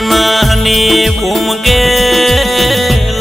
બનાની ભૂમકે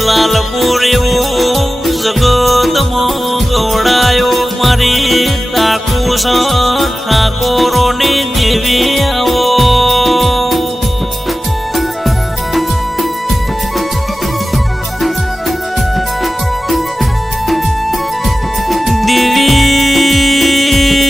લાલપુર એવું જગતમાં ગવડાયો મારી તાકુસ ઠાકોરોની દેવી આવો.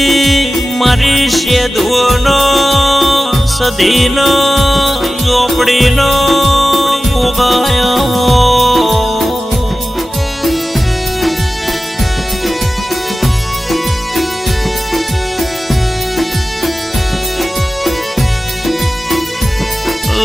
દેવી મારી શેધવનો સધીનો ઝોપડીનો ભોગાયો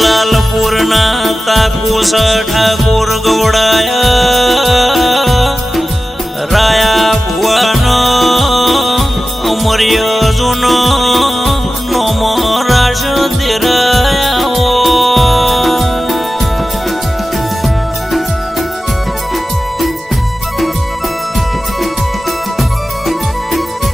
લાલપુરના તાકુસ ઠાકોર ગવડાયા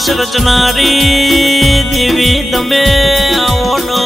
ઇતિહાસ રચનારી દેવી તમે આવો નો.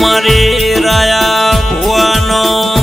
મારી રાયા ભુવાનો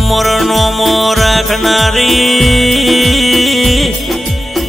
મરણો મો રાખનારી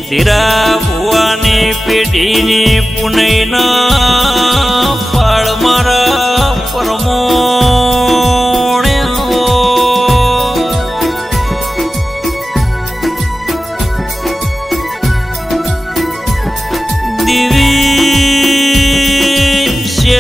ધીરા ભુવાની પેઢીની પુનઈના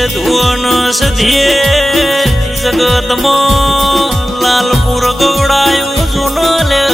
દિવી સેધુવન સધીએ જગતમાં લાલપુર ગવડાયું જૂનો લે.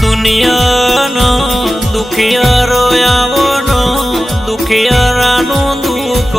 દુનિયાનો દુખિયા દુઃખ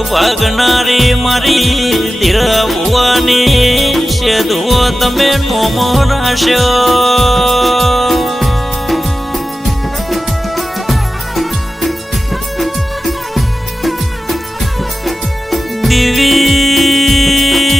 ભાગનારી મારી ધીરા છે સેધુઓ તમે નોમો રાશો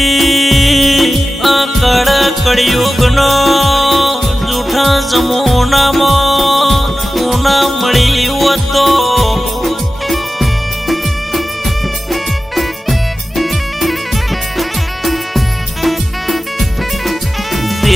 દીવી આ કળ કળિયુગનો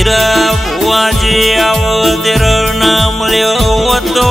ધીરા ભુવાજી આવો ધીર ના મળ્યો હતો.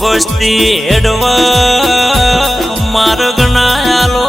વસ્તી હેડવા માર્ગ ના આલો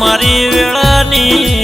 મારી વેળાની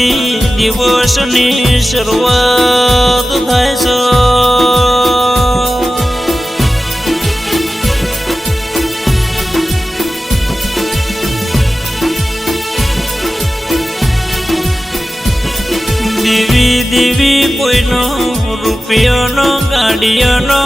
નોમથી દિવસની શરૂઆત થાય છે. દેવી દીવી કોઈનો રૂપિયાનો ગાડીઓનો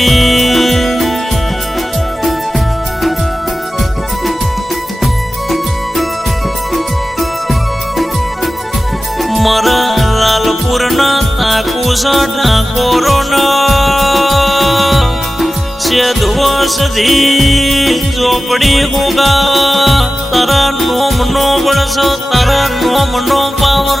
વધવો સધી ઝોપડી ગોગા તારા નોમ નો બળસ તારા નોમ નો પાવર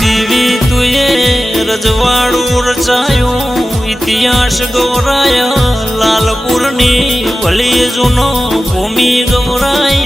દેવી તુએ રજવાડું રચાયું, ઇતિહાસ ગૌરાય, લાલપુરની ભલી જૂનો ભૂમિ ગૌરાય.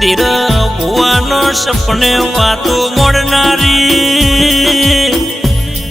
ધીરા ભુવાનો સપને વાતો મળનારી.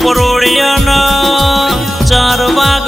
પરોળિયાના ચાર વાગ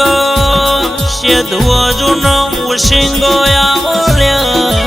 સેધુજુનો ઉસિંગો આવલ્યા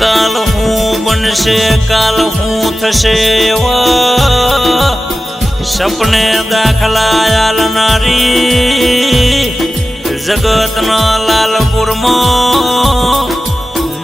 કાલ હું બનશે, કાલ હું થશે એવા સપને દાખલા આલનારી જગતના લાલપુરમાં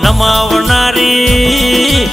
નમાવનારી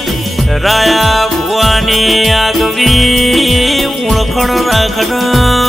રાયા ભુવાની આગવી ઓળખણ રાખનાર.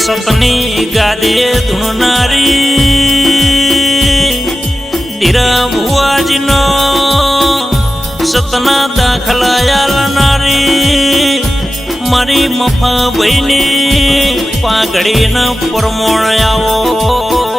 સતની ગાદે ધૂણનારી ધીરા ભુવાજીનો સતના દાખલા આલનારી મારી મફા બહેની પાઘડીના પરમોણ આવો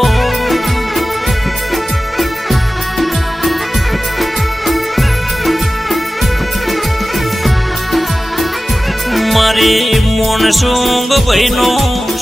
સુંગ બહેનો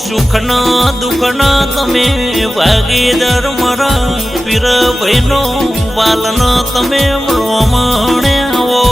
સુખના દુઃખના તમે ભાગીદાર મારા પીર બહેનો બાલના તમે રોમણે આવો.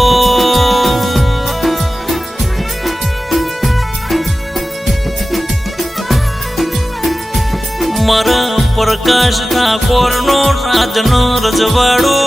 મારા પ્રકાશ ઠાકોરનો રાજનો રજવાડો.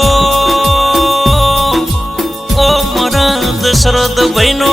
ઓ મારા દશરથ ભાઈનો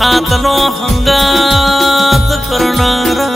હાથનો હંગાત કરનારા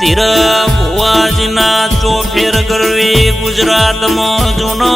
તીરા ભુવાજીના ચોફેર ગરવી ગુજરાતમાં જૂનો.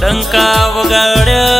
ડંકા વગાડ્યા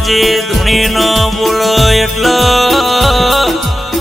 ભુવાજી ધૂણી ન બોલો એટલો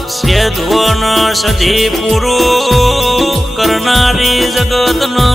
સેધવન સધી પૂરું કરનારી જગતનો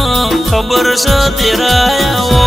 ખબર છે તેરાયાઓ.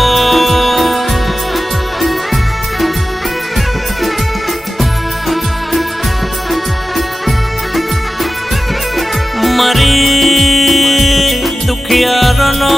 મારી દુખિયારનો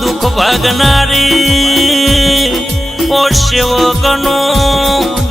દુઃખ ભાગનારી સેવકનો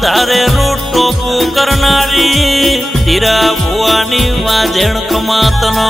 ધારે ટોપું કરનારી ધીરા ભુવાની વાજેણ ખમાતનો.